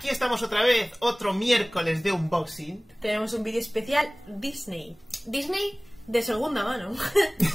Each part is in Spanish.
aquí estamos otra vez, otro miércoles de unboxing. Tenemos un vídeo especial Disney. Disney de segunda mano.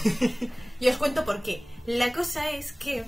y os cuento por qué. La cosa es que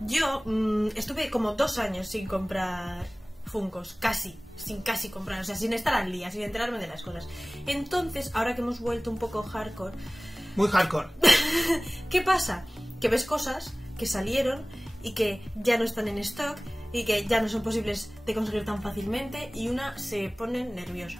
yo mm, estuve como dos años sin comprar Funcos, casi, sin casi comprar, o sea, sin estar al día, sin enterarme de las cosas. Entonces, ahora que hemos vuelto un poco hardcore, Muy hardcore. ¿qué pasa? Que ves cosas que salieron y que ya no están en stock y que ya no son posibles de conseguir tan fácilmente y una se pone nerviosa.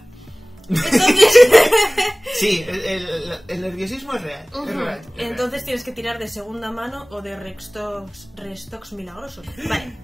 Entonces, Sí, el, el- el nerviosismo es real. es Ujú. real, es real. Entonces tienes que tirar de segunda mano o de restocks, restocks milagrosos. Vale.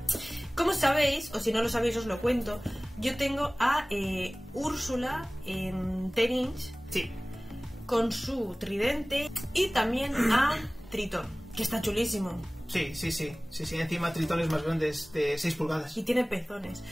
Como sabéis, o si no lo sabéis os lo cuento, yo tengo a eh, Úrsula en 10 inch Sí, con su tridente y también a Tritón, que está chulísimo sí, sí, sí. Sí, sí, encima tritones más grandes de 6 pulgadas. y tiene pezones.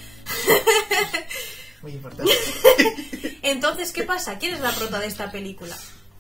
Muy importante. Entonces, ¿qué pasa? ¿Quién es la prota de esta película?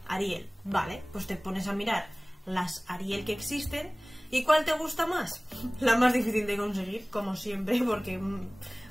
Ariel. Vale, pues te pones a mirar las Ariel que existen. ¿Y cuál te gusta más? La más difícil de conseguir, como siempre, porque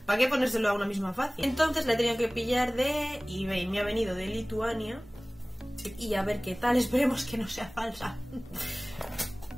¿para qué ponérselo a una misma fácil? Entonces la he tenido que pillar de eBay. Me ha venido de Lituania. Y a ver qué tal. Esperemos que no sea falsa.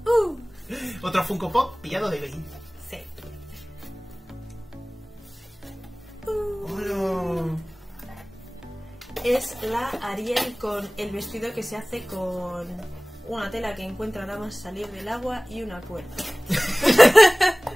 Uh, Otro Funko Pop pillado de eBay. sí. Es la Ariel con el vestido que se hace con una tela que encuentra nada más salir del agua y una cuerda.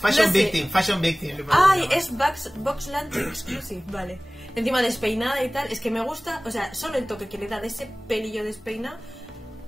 Fashion No sé. Victim, Fashion Victim. Ay, es Box, Boxland Exclusive, vale. Encima despeinada y tal, es que me gusta, o sea, solo el toque que le da de ese pelillo despeinado,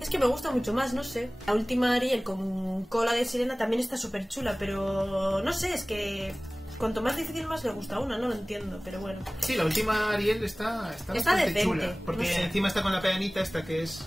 es que me gusta mucho más, no sé. La última Ariel con cola de sirena también está súper chula, pero no sé, es que cuanto más difícil más le gusta a una, no lo entiendo, pero bueno. Sí, la última Ariel está, está, Está bastante decente, chula. Porque no sé. encima está con la peganita esta que es,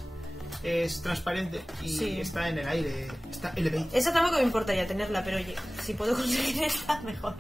es transparente y Sí. está en el aire. Está elevate. Esa tampoco me importaría tenerla, pero oye, si puedo conseguir esta, mejor.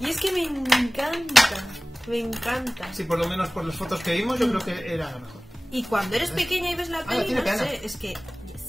Y es que me encanta, me encanta. Sí, por lo menos por las fotos que vimos, yo creo que era la mejor. Y cuando eres pequeña y ves la Ah, peli, no sé, es que... yes.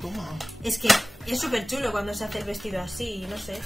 Toma. Es que es súper chulo cuando se hace el vestido así, no sé.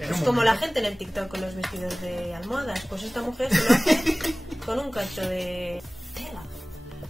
Es como la gente en el TikTok con los vestidos de almohadas. Pues esta mujer se lo hace con un cacho de tela.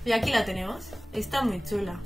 Y aquí la tenemos. Está muy chula.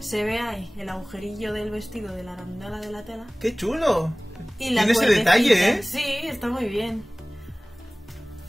Se ve ahí el agujerillo del vestido de la arandela de la tela. ¡Qué chulo! Y la Tiene ese detalle, ¿eh? Sí, está muy bien.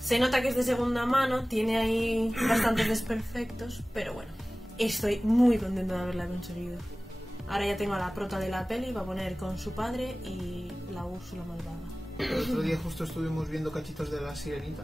Se nota que es de segunda mano, tiene ahí bastantes desperfectos, pero bueno. Estoy muy contenta de haberla conseguido. Ahora ya tengo a la prota de la peli, va a poner con su padre y la Úrsula malvada. El otro día justo estuvimos viendo cachitos de la sirenita.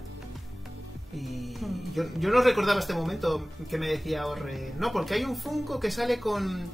Y Hmm. yo, yo no recordaba este momento que me decía Orre. No, porque hay un Funko que sale con,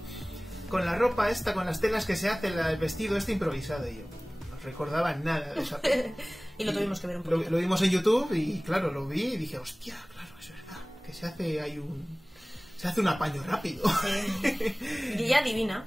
con la ropa esta, con las telas que se hace, el vestido este improvisado. Y yo no recordaba nada de esa peli. Y lo tuvimos que ver un Lo, poquito. lo vimos en YouTube y claro, lo vi y dije, hostia, claro, es verdad. Que se hace, hay un... Se hace un apaño rápido. Eh, y divina.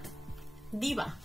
Diva.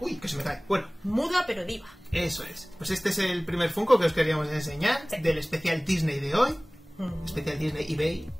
Uy, que se me cae. Bueno, Muda pero diva. eso es. Pues este es el primer Funko que os queríamos enseñar Sí. del especial Disney de hoy. Mm. Especial Disney eBay.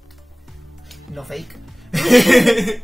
No fake.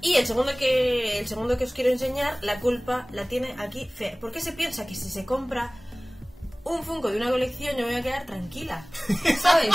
Y el segundo que el segundo que os quiero enseñar, la culpa la tiene aquí Fer. ¿Por qué se piensa que si se compra un Funko de una colección yo me voy a quedar tranquila? ¿Sabes?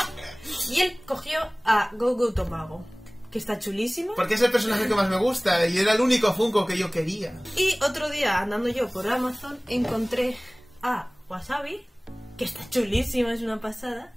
Y él cogió a Go Go Tomago, que está chulísimo. Porque es el personaje que más me gusta y era el único Funko que yo quería. Y otro día, andando yo por Amazon, encontré a Wasabi, que está chulísimo, es una pasada.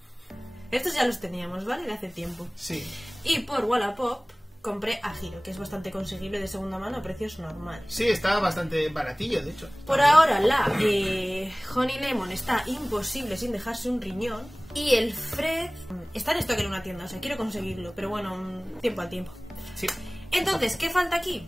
Estos ya los teníamos, ¿vale? De hace tiempo. Sí. Y por Wallapop compré a Giro, que es bastante conseguible de segunda mano a precios normales. Sí, estaba bastante baratillo, de hecho. Por ahora la eh, Honey Lemon está imposible sin dejarse un riñón. Y el Fred mm, está en stock en una tienda, o sea, quiero conseguirlo, pero bueno, mm, tiempo al tiempo. Sí. Entonces, ¿qué falta aquí?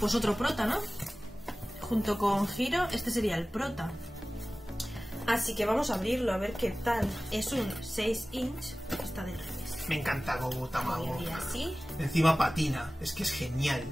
Pues otro prota, ¿no? Junto con Giro, este sería el prota. Así que vamos a abrirlo a ver qué tal. Es un 6 inch, está del revés. Me encanta Gogo Tamago. así. Encima patina. Es que es genial.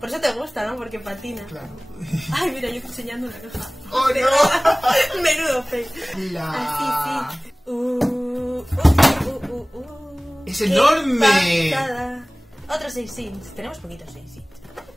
Por eso te gusta, ¿no? Porque patina. Claro. Ay, mira, yo enseñando una caja. ¡Oh, no! Menudo fe. La... Así, sí. Uh, uh, uh, uh, uh. ¡Es ¡Qué enorme! pasada! Otro 6 inch. Tenemos poquitos 6 inch.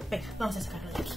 Venga, vamos a sacarlo de aquí.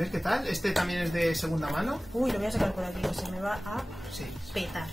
Ver, ¿qué tal? Este también es de segunda mano. Uy, lo voy a sacar por aquí, que se me va a Sí. petar.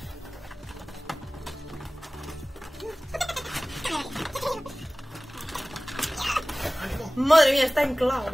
¡Ánimo! Madre mía, está enclavo.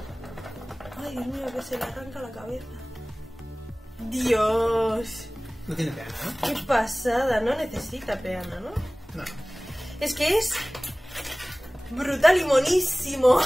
Ay, Dios mío, que se le arranca la cabeza. Dios. No tiene pena, ¿no? Qué pasada, no necesita peana, ¿no? No. Es que es brutal y monísimo.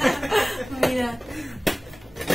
Mira,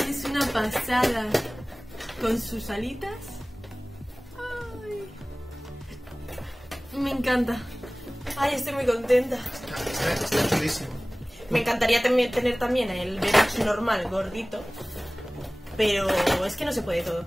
es una pasada con sus alitas. Ay. Me encanta. Ay, estoy muy contenta. Está, chulísimo. Me encantaría también tener también el Verax normal, gordito. Pero es que no se puede todo.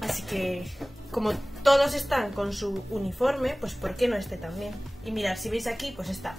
Así que, como todos están con su uniforme, pues ¿por qué no este también? Y mirad, si veis aquí, pues está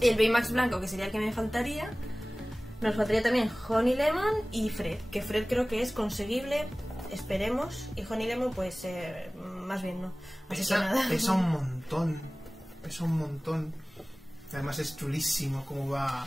el Baymax blanco, que sería el que me faltaría. Nos faltaría también Honey Lemon y Fred, que Fred creo que es conseguible, esperemos. Y Honey Lemon, pues eh, más bien no. Así que Pesa, nada. pesa un montón. Pesa un montón. Además es chulísimo cómo va,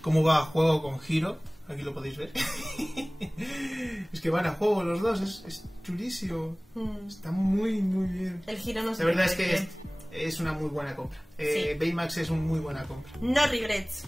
cómo va a juego con giro. Aquí lo podéis ver. es que van a juego los dos. Es, es chulísimo. Mm. Está muy, muy bien. El giro no se La verdad es que es, es una muy buena compra. Eh, Sí. Baymax es una muy buena compra. No regrets.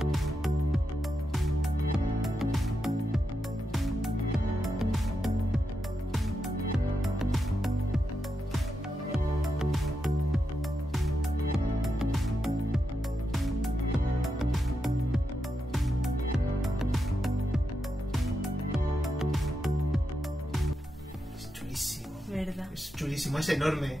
¿Verdad? Es chulísimo, es enorme.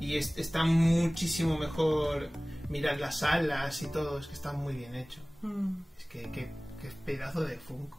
Y es- está muchísimo mejor. Mirad las alas y todo, es que está muy bien hecho. Mm. Es que, que, que pedazo de Funko.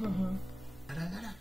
Ujú. Ara, ara, ara.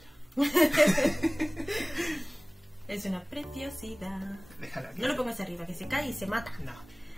Es una preciosidad. Déjala aquí. No lo pongas arriba, que se cae y se mata. No.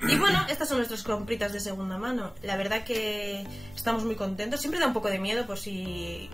Y bueno, estas son nuestras compritas de segunda mano. La verdad que estamos muy contentos. Siempre da un poco de miedo por si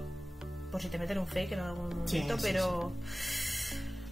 por si te meten un fake en algún momento, sí, pero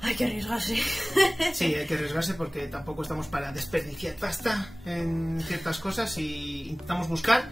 hay que arriesgarse. Sí, hay que arriesgarse porque tampoco estamos para desperdiciar pasta en ciertas cosas y intentamos buscar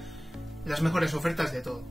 las mejores ofertas de todo.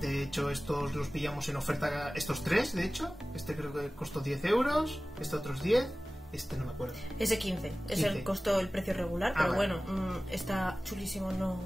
De hecho, estos los pillamos en oferta, estos tres, de hecho. Este creo que costó 10 euros, este otros 10, este no me acuerdo. Ese 15. Es 15. el costo, el precio regular, Ah, pero vale. bueno, mm, está chulísimo, no.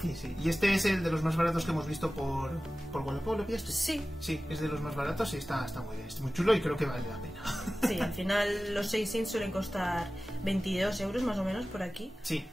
Sí, sí. Y este es el de los más baratos que hemos visto por, por Wallapop, ¿lo pillaste? Sí, Sí, es de los más baratos y está, está muy bien. Está muy chulo y creo que vale la pena. sí, al final los 6 inch suelen costar 22 euros más o menos por aquí. Sí,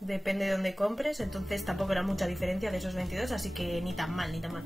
Depende de dónde compres, entonces tampoco era mucha diferencia de esos 22, así que ni tan mal, ni tan mal.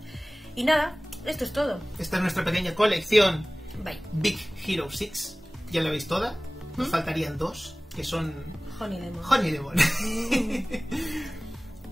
Y nada, esto es todo. esta es nuestra pequeña colección Bye. Big Hero 6. Ya la veis toda. Nos ¿Mm? faltarían dos, que son Honey Lemon. Honey Lemon.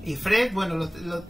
y Fred, bueno, lo, lo-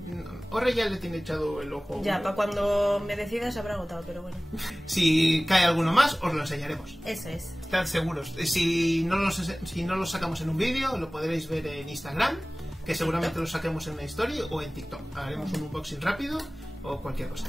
Orre ya le tiene echado el ojo. Ya, para cuando me decida se habrá agotado, pero bueno. Si cae alguno más, os lo enseñaremos. Eso es. Estad seguros. Si no los, si no los sacamos en un vídeo, lo podréis ver en Instagram, que seguramente lo saquemos en una historia o en TikTok. Haremos un unboxing rápido o cualquier cosa.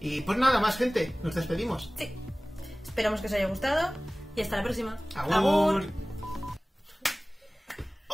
Y pues nada más, gente. Nos despedimos. Sí. Esperamos que os haya gustado y hasta la próxima. Agur.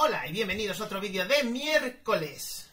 Hola y bienvenidos a otro vídeo de miércoles.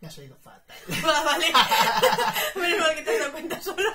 Me ha salido fatal. Ah, vale. Menos mal que te has dado cuenta solo.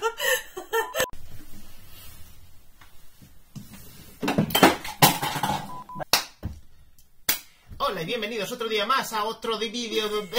Hola y bienvenidos otro día más a otro de vídeo donde...